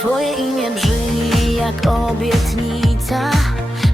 Twoje imię brzmi jak obietnica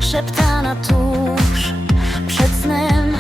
Szeptana tuż przed snem.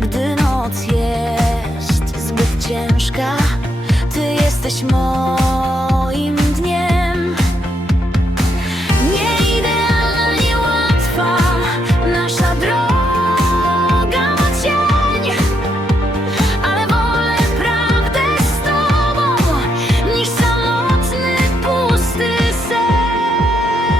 Gdy noc jest zbyt ciężka Ty jesteś moja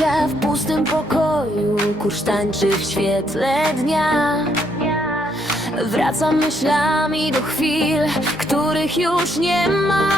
Życia w pustym pokoju Kurz tańczy w świetle dnia. Wracam myślami do chwil, których już nie ma.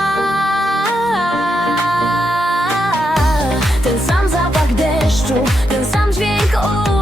Ten sam zapach deszczu, ten sam dźwięk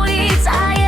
ulic, a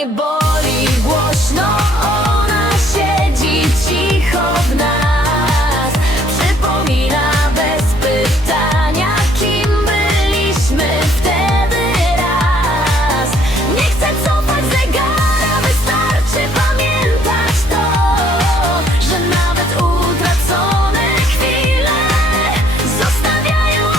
you boy.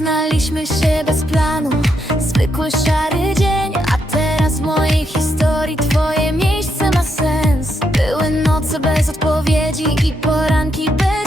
Poznaliśmy się bez planu. Zwykły szary dzień A teraz w mojej historii Twoje miejsce ma sens. Były noce bez odpowiedzi I poranki bez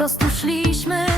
prostu szliśmy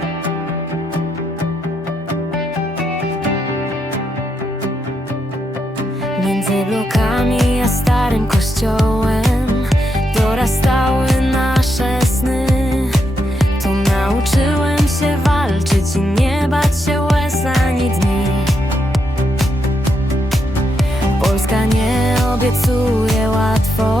pasuje łatwo,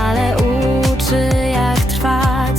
ale uczy jak trwać,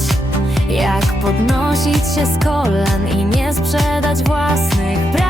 jak podnosić się z kolan i nie sprzedać własnych praw.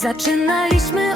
Zaczynaliśmy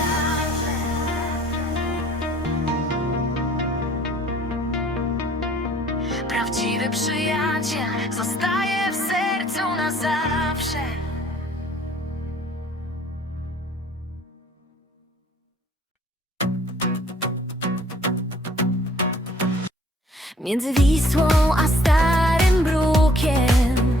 Między Wisłą a Starym Brukiem.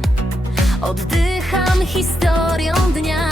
Oddycham historią dnia.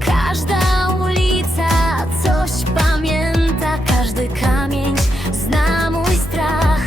Każda ulica coś pamięta Każdy kamień zna mój strach.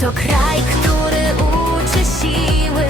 To kraj, który uczy siły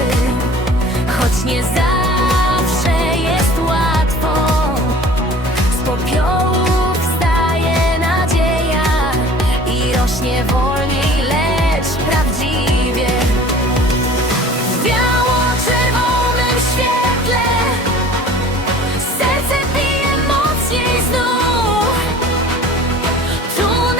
Choć nie za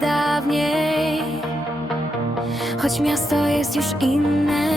Dawniej. Choć miasto jest już inne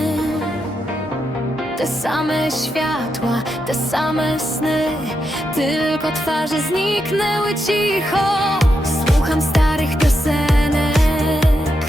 Te same światła, te same sny Tylko twarze zniknęły cicho. Słucham starych piosenek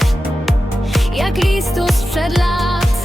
Jak listu sprzed lat.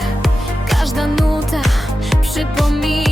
Każda nuta przypomina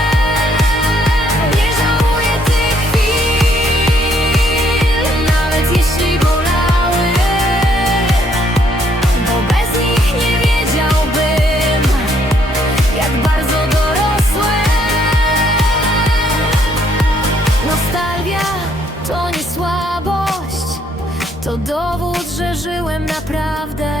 To dowód, że żyłem naprawdę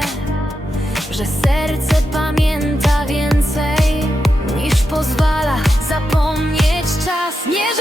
Że serce pamięta więcej Niż pozwala zapomnieć czas. Nie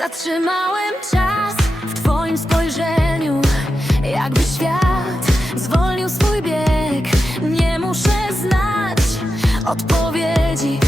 Zatrzymałem czas w Twoim spojrzeniu, jakby świat zwolnił swój bieg. Nie muszę znać odpowiedzi,